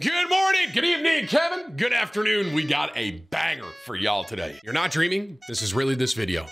Good morning, good evening, Kevin. Good afternoon. We got a banger for y'all today. You're not dreaming? This is really this video.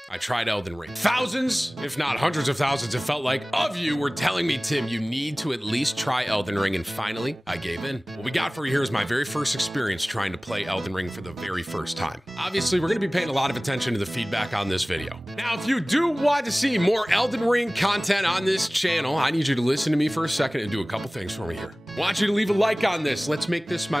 I tried Elden Ring. Thousands, if not hundreds of thousands, it felt like, of you were telling me, Tim, you need to at least try Elden Ring. And finally, I gave in. What we got for you here is my very first experience trying to play Elden Ring for the very first time. Obviously, we're going to be paying a lot of attention to the feedback on this video. Now, if you do want to see more Elden Ring content on this channel, I need you to listen to me for a second and do a couple things for me here. Want you to leave a like on this. Let's make this my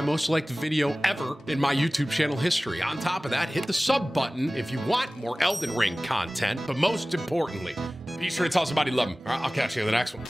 most liked video ever in my YouTube channel history. On top of that, hit the sub button if you want more Elden Ring content. But most importantly, be sure to tell somebody you love them. All right, I'll catch you in the next one.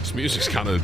This music's kind of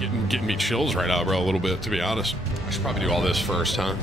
getting getting me chills right now, bro. A little bit, to be honest. I should probably do all this first, huh?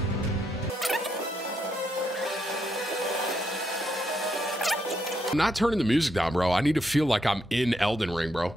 I'm not turning the music down, bro. I need to feel like I'm in Elden Ring, bro.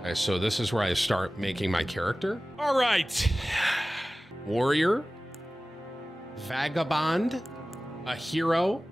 Okay, so this is where I start making my character. All right. Warrior, vagabond, a hero,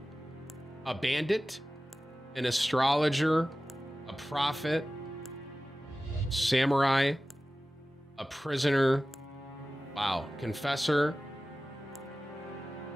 a bandit, an astrologer, a prophet, samurai, a prisoner, wow, confessor,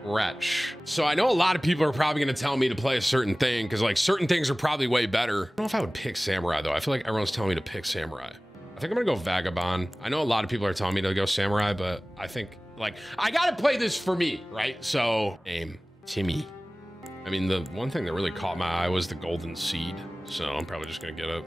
wretch. So I know a lot of people are probably going to tell me to play a certain thing because like certain things are probably way better. I don't know if I would pick samurai though. I feel like everyone's telling me to pick samurai. I think I'm gonna go vagabond. I know a lot of people are telling me to go samurai, but I think like I gotta play this for me, right? So aim Timmy. I mean, the one thing that really caught my eye was the golden seed. So I'm probably just gonna get it.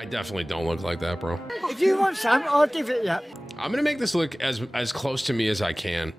I definitely don't look like that, bro. If you want some, I'll give it you. I'm gonna make this look as as close to me as I can.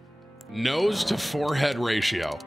Nose to forehead ratio.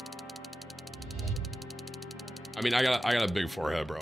I mean, I got I got a big forehead, bro.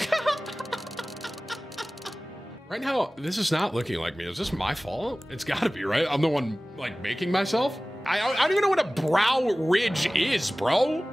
right now, this is not looking like me. Is this my fault? It's got to be, right? I'm the one like making myself. I I don't even know what a brow ridge is, bro.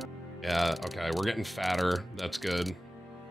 Yeah, okay, we're getting fatter. That's good.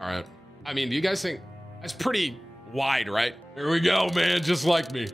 All right. I mean, do you guys think that's pretty wide, right? Here we go, man, just like me.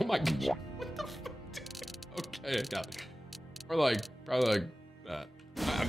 Oh my god. What the fuck? Okay, I got it. Or like, probably like that.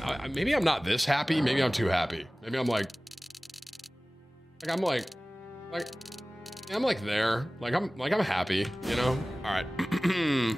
I, I, maybe I'm not this happy. Maybe I'm too happy. Maybe I'm like, like I'm like, like, I'm like there. Like I'm, like I'm happy, you know? All right.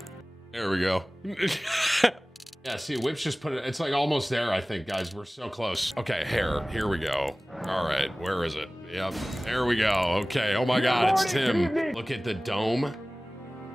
there we go. Yeah, see, Whip's just put it, it's like almost there, I think, guys. We're so close. Okay, hair, here we go. All right, where is it? Yep, there we go. Okay, oh my God, it's Tim. Look at the dome.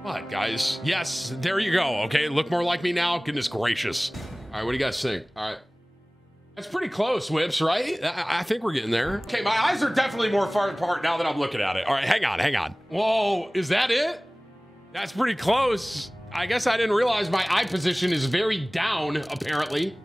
What, guys? Yes, there you go. Okay, look more like me now. Goodness gracious. All right, what do you guys think? All right. That's pretty close, Whips, right? I, I think we're getting there. Okay, my eyes are definitely more far apart now that I'm looking at it. All right, hang on, hang on. Whoa, is that it? That's pretty close. I guess I didn't realize my eye position is very down, apparently.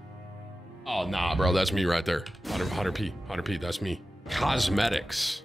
Oh, nah, bro, that's me right there. 100, 100p, 100p, that's me. Cosmetics.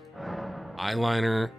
Eyeliner.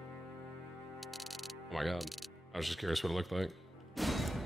Oh my God. I was just curious what it looked like.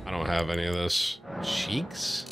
I don't have any of this. Cheeks?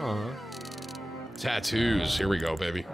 Aw. Tattoos. Here we go, baby.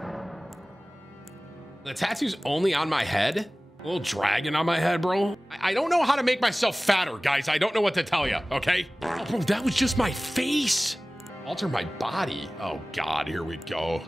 The tattoo's only on my head? A little dragon on my head, bro. I, don't know how to make myself fatter, guys. I don't know what to tell you, okay? Oh, bro, that was just my face. Alter my body. Oh, God, here we go.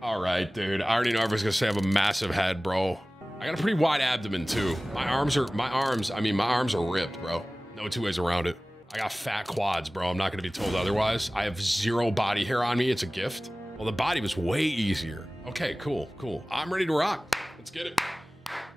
All right, dude. I already know everyone's gonna say I have a massive head, bro. I got a pretty wide abdomen, too. My arms are, my arms, I mean, my arms are ripped, bro. No two ways around it. I got fat quads, bro. I'm not gonna be told otherwise. I have zero body hair on me. It's a gift. Well, the body was way easier. Okay, cool, cool. I'm ready to rock. Let's get it.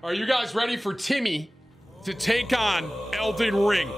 Are you guys ready for Timmy to take on Elden Ring?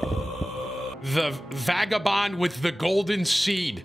The vagabond with the golden seed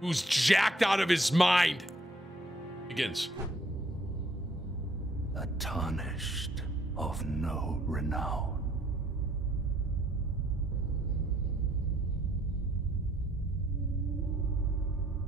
who's jacked out of his mind. Begins. A tarnished of no renown.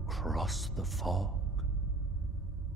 Cross the fog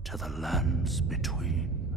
to the lands between.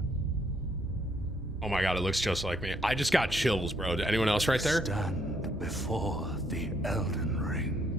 Oh my god, it looks just like me. I just got chills, bro. Did anyone else right there? Stand before the Elden Ring.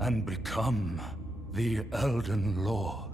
And become the Elden Lord.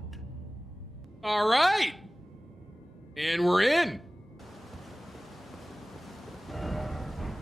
All right. And we're in.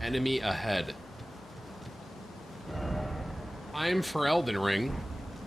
Enemy ahead. I'm for Elden Ring.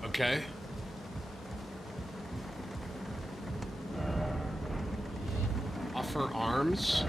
Okay. Offer arms.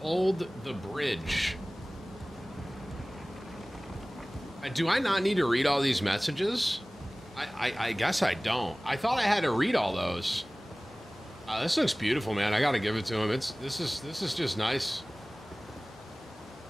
Hold the bridge. Uh, Do I not need to read all these messages? I, I, I guess I don't. I thought I had to read all those. Uh, this looks beautiful, man. I gotta give it to him. It's this is this is just nice.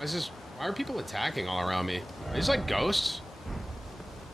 This is why are people attacking all around me? Are these like ghosts?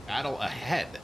Battle ahead.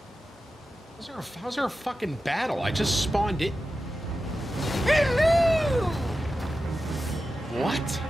How's there a, how's there a fucking battle? I just spawned it. What?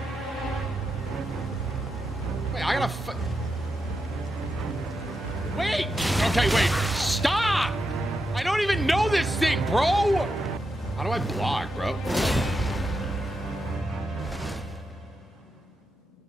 Wait, I gotta. Wait. Okay, wait. Stop. I don't even know this thing, bro. How do I block, bro?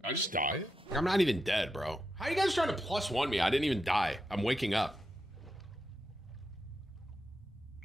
I just died? I'm not even dead, bro. How are you guys trying to plus one me? I didn't even die. I'm waking up.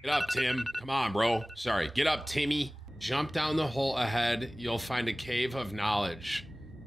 Get up, Tim. Come on, bro. Sorry. Get up, Timmy. Jump down the hole ahead. You'll find a cave of knowledge.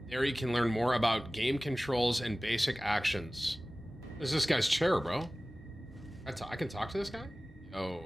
There you can learn more about game controls and basic actions. This is this guy's chair, bro. I, I can talk to this guy? Yo.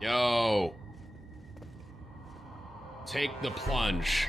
Yo. Take the plunge.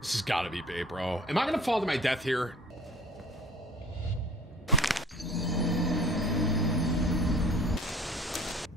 This has got to be bait, bro. Am I going to fall to my death here?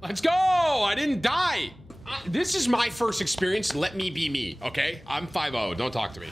Let's go! I didn't die! I, this is my first experience. Let me be me, okay? I'm 5-0. Don't talk to me.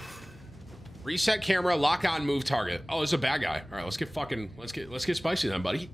Reset camera, lock on, move target. Oh, it's a bad guy. All right, let's get fucking, let's get, let's get spicy then, buddy.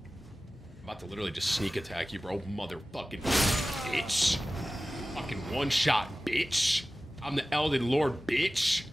I'm about to literally just sneak attack you, bro. Motherfucking bitch. Fucking one shot, bitch. I'm the Elden Lord, bitch.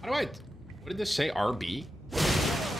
How do I, what did this say, RB?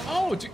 Oh, dude.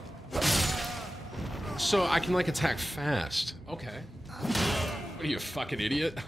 So I can like attack fast. Okay. What are you, a fucking idiot?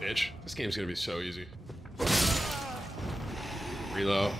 Bitch. This game's gonna be so easy. Reload.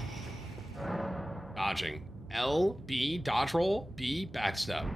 Dodging. L, B, dodge roll, B, backstep.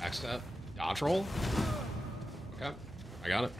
Backstep, dodge roll. Okay, I got it.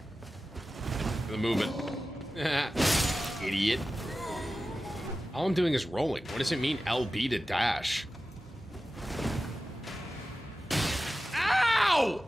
The movement. Idiot. All I'm doing is rolling. What does it mean LB to dash? Ow!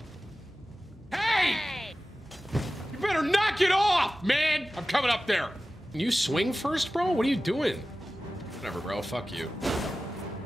Coming up there. You swing first, bro? What are you doing? Whatever, bro. Fuck you.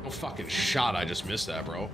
No fucking shot. I just missed that, bro.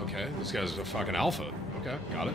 Okay, this guy's a fucking alpha. Okay, got it.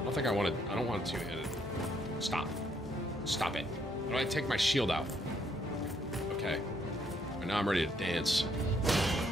I don't think I want to. I don't want to hit it. Stop. Stop it. How do I take my shield out? Okay. Right now I'm ready to dance.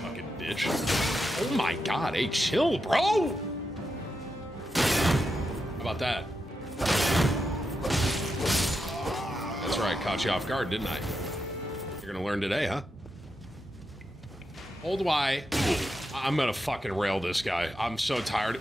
Fucking bitch. Oh my god, hey, chill, bro! About that? That's right, caught you off guard, didn't I? You're gonna learn today, huh? Hold Y. I'm gonna fucking rail this guy. I'm so tired.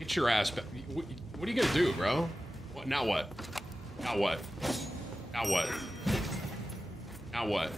Get your ass back. What, what are you gonna do, bro? What? Now what? Now what? Now what? Now what?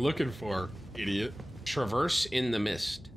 Looking for, idiot? Traverse in the mist.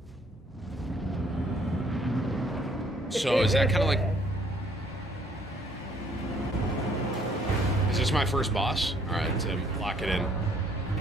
So is that kind of like... Is this my first boss? All right, Tim, lock it in.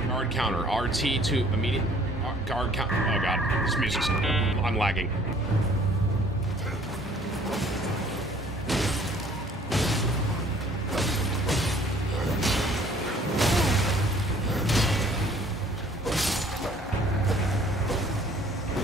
Guard counter, RT to immediate... Guard count... Oh god, this music's... I'm lagging.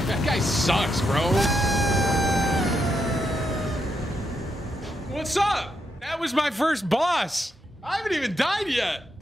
That guy sucks, bro. What's up? That was my first boss. I haven't even died yet.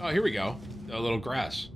Oh, here we go. A little grass.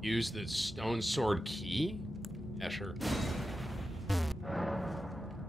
Use the stone sword key? Yeah, sure.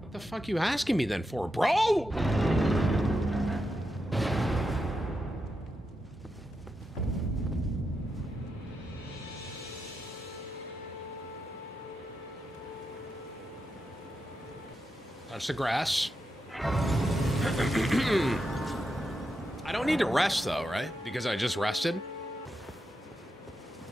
What the fuck you asking me then for, bro? The grass. I don't need to rest though, right? Because I just rested.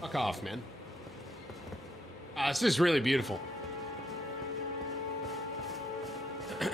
Fuck off, man. Uh, this is really beautiful.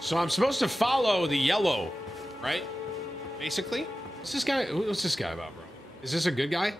so I'm supposed to follow the yellow, right? Basically. What's this guy? What's this guy about, bro? Is this a good guy?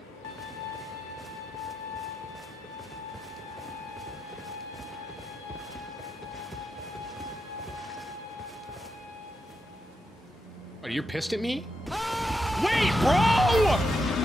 What, you're pissed at me? Wait, bro!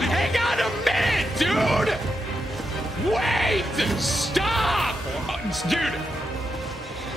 Hang on a minute, dude! Wait! Stop! Uh, dude!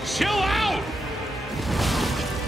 Chill out!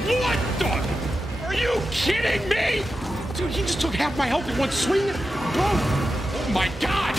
What the? Are you kidding me? Dude, he just took half my health in one swing? Bro! Oh my god!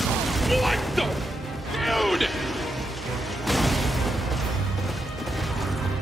What the? Dude!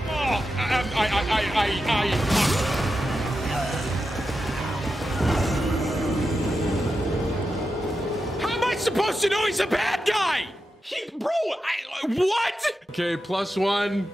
Oh, I, I, I, I, I, I, supposed to know he's a bad guy? He, bro, I, what? Okay, plus one.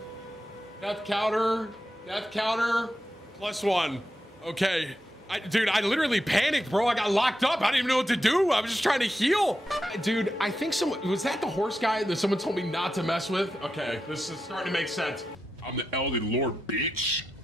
Death counter. Death counter. Plus one. Okay. I, dude, I literally panicked, bro. I got locked up. I didn't even know what to do. I was just trying to heal. Dude, I think someone, was that the horse guy that someone told me not to mess with? Okay, this is starting to make sense. I'm the Elden Lord, bitch.